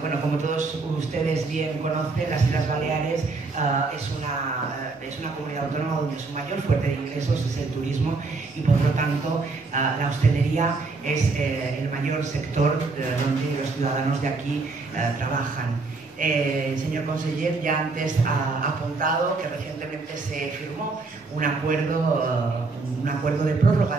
bueno, como todos ustedes bien conocen, las Islas Baleares es, una, es una comunidad autónoma donde su mayor fuente de ingresos es el turismo y por lo tanto la hostelería es el mayor sector donde los ciudadanos de aquí trabajan. Eh, el señor conseller ya antes ha apuntado que recientemente se firmó un acuerdo, uh, un acuerdo de prórroga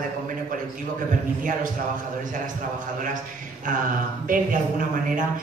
de convenio colectivo que permitía a los trabajadores y a las trabajadoras uh, ver de alguna manera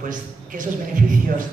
pues, que esos beneficios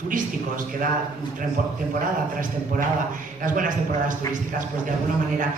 turísticos que da temporada tras temporada, las buenas temporadas turísticas, pues de alguna manera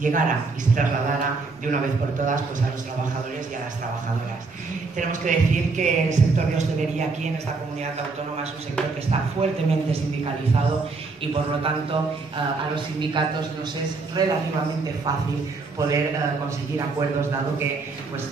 llegara y se trasladara de una vez por todas pues, a los trabajadores y a las trabajadoras. Tenemos que decir que el sector de hostelería aquí en esta comunidad autónoma es un sector que está fuertemente sindicalizado y por lo tanto a los sindicatos nos es relativamente fácil poder eh, conseguir acuerdos dado que pues,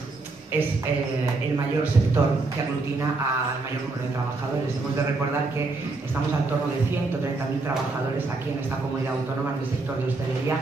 es eh, el mayor sector que aglutina al mayor número de trabajadores. Hemos de recordar que estamos al torno de 130.000 trabajadores aquí en esta comunidad autónoma en el sector de hostelería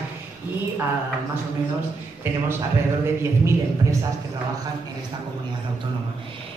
y ah, más o menos tenemos alrededor de 10.000 empresas que trabajan en esta comunidad autónoma.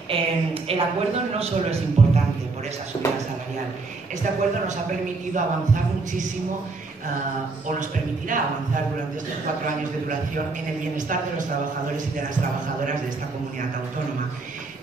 el acuerdo no solo es importante por esa subida salarial, este acuerdo nos ha permitido avanzar muchísimo ah, o nos permitirá avanzar durante estos cuatro años de duración en el bienestar de los trabajadores y de las trabajadoras de esta comunidad autónoma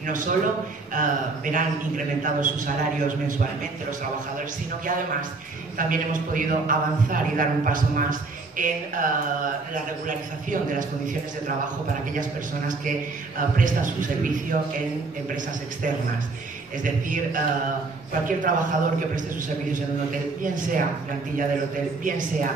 no solo ah, verán incrementados sus salarios mensualmente los trabajadores, sino que además también hemos podido avanzar y dar un paso más en ah, la regularización de las condiciones de trabajo para aquellas personas que ah, prestan su servicio en empresas externas. Es decir, ah, cualquier trabajador que preste sus servicios en un hotel, bien sea plantilla del hotel, bien sea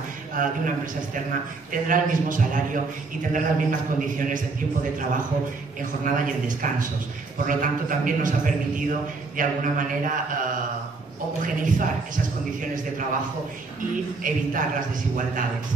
de una empresa externa, tendrá el mismo salario y tendrá las mismas condiciones de tiempo de trabajo, en jornada y en descansos. Por lo tanto, también nos ha permitido, de alguna manera, homogeneizar esas condiciones de trabajo y evitar las desigualdades.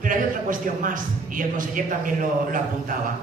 Pero hay otra cuestión más, y el conseller también lo, apuntaba.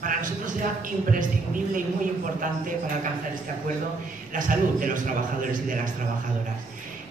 Para nosotros era imprescindible y muy importante para alcanzar este acuerdo la salud de los trabajadores y de las trabajadoras.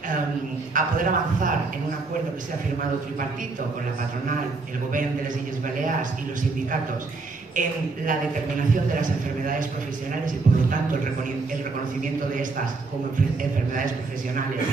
Em, a poder avanzar en un acuerdo que se ha firmado tripartito con la patronal, el gobierno de las Islas Baleares y los sindicatos en la determinación de las enfermedades profesionales y por lo tanto el, reconocimiento de estas como enfermedades profesionales,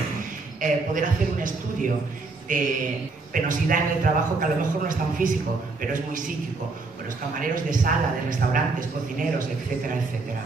eh, poder hacer un estudio de penosidad en el trabajo que a lo mejor no es tan físico, pero es muy psíquico, los camareros de sala, de restaurantes, cocineros, etcétera, etcétera.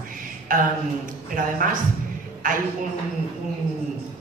pero además hay un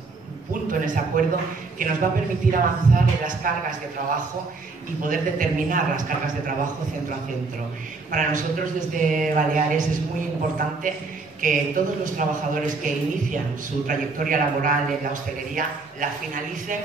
punto en ese acuerdo que nos va a permitir avanzar en las cargas de trabajo y poder determinar las cargas de trabajo centro a centro. Para nosotros desde Baleares es muy importante que todos los trabajadores que inician su trayectoria laboral en la hostelería la finalicen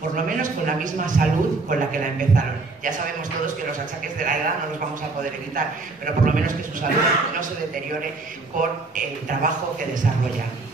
por lo menos con la misma salud con la que la empezaron. Ya sabemos todos que los achaques de la edad no los vamos a poder evitar, pero por lo menos que su salud no se deteriore por el trabajo que desarrollan.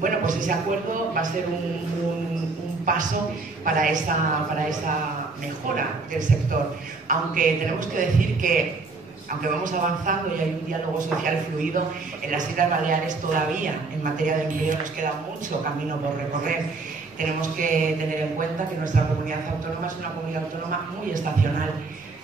Bueno, pues ese acuerdo va a ser un paso para esa, para esa mejora del sector. Aunque tenemos que decir que aunque vamos avanzando y hay un diálogo social fluido, en las Islas Baleares todavía en materia de empleo nos queda mucho camino por recorrer. Tenemos que tener en cuenta que nuestra comunidad autónoma es una comunidad autónoma muy estacional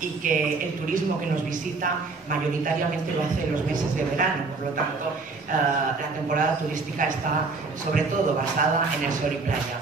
y que el turismo que nos visita mayoritariamente lo hace en los meses de verano. Por lo tanto, eh, la temporada turística está sobre todo basada en el sol y playa.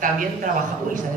También trabajamos, uy, se ha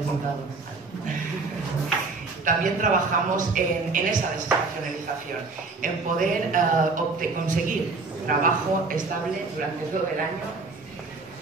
También trabajamos en, esa desestacionalización, en poder eh, conseguir trabajo estable durante todo el año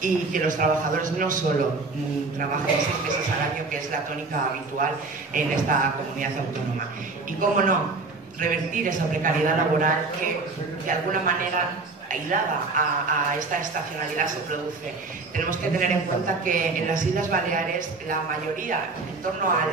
y que los trabajadores no solo mm, trabajen seis meses al año, que es la tónica habitual en esta comunidad autónoma. Y cómo no, revertir esa precariedad laboral que de alguna manera aislada a, esta estacionalidad se produce. Tenemos que tener en cuenta que en las Islas Baleares la mayoría, en torno al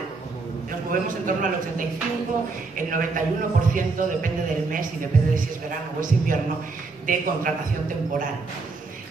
nos movemos en torno al 85, el 91% depende del mes y depende de si es verano o es invierno, de contratación temporal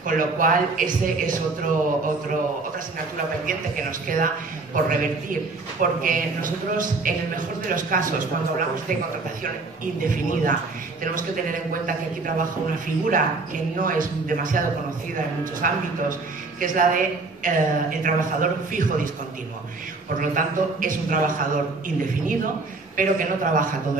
con lo cual ese es otro, otro, otra asignatura pendiente que nos queda por revertir, porque nosotros en el mejor de los casos, cuando hablamos de contratación indefinida, tenemos que tener en cuenta que aquí trabaja una figura que no es demasiado conocida en muchos ámbitos, que es la de eh, el trabajador fijo discontinuo. Por lo tanto, es un trabajador indefinido, pero que no trabaja todo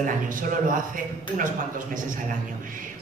el año, solo lo hace unos cuantos meses al año.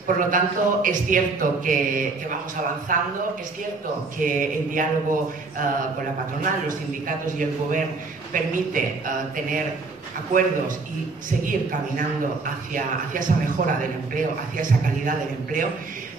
Por lo tanto, es cierto que, vamos avanzando, es cierto que el diálogo uh, con la patronal, los sindicatos y el gobierno permite uh, tener acuerdos y seguir caminando hacia, hacia esa mejora del empleo, hacia esa calidad del empleo,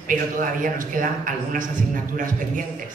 pero todavía nos quedan algunas asignaturas pendientes.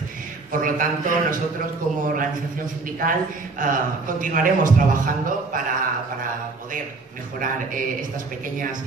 Por lo tanto, nosotros como organización sindical uh, continuaremos trabajando para, para poder mejorar eh, estas pequeñas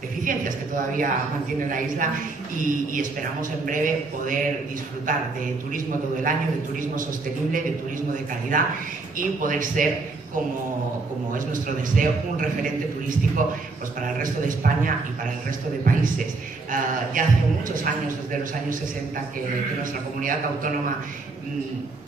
deficiencias que todavía mantiene la isla y, esperamos en breve poder disfrutar de turismo todo el año, de turismo sostenible, de turismo de calidad y poder ser, como, como es nuestro deseo, un referente turístico pues, para el resto de España y para el resto de países. Uh, ya hace muchos años, desde los años 60, que, que nuestra comunidad autónoma mmm,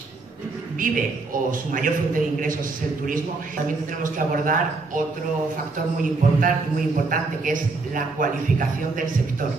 vive o su mayor fuente de ingresos es el turismo, también tenemos que abordar otro factor muy importante, muy importante que es la cualificación del sector.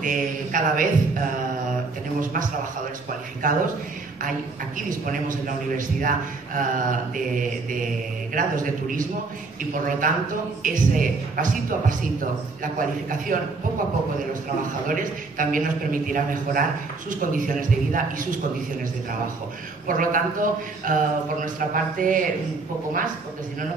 De cada vez uh, tenemos más trabajadores cualificados, aquí disponemos en la universidad uh, de, grados de turismo y por lo tanto ese pasito a pasito, la cualificación poco a poco de los trabajadores también nos permitirá mejorar sus condiciones de vida y sus condiciones de trabajo. Por lo tanto, uh, por nuestra parte, un poco más, porque si no, no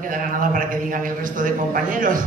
quedará nada para que digan el resto de compañeros.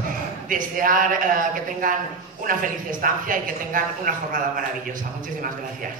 Desear uh, que tengan una feliz estancia y que tengan una jornada maravillosa. Muchísimas gracias.